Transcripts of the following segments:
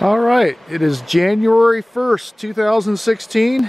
All right, it is January 1st, 2016,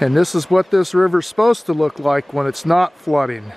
and this is what this river's supposed to look like when it's not flooding.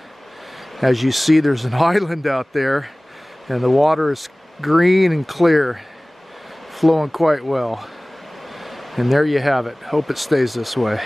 As you see, there's an island out there, and the water is green and clear, flowing quite well. And there you have it. Hope it stays this way.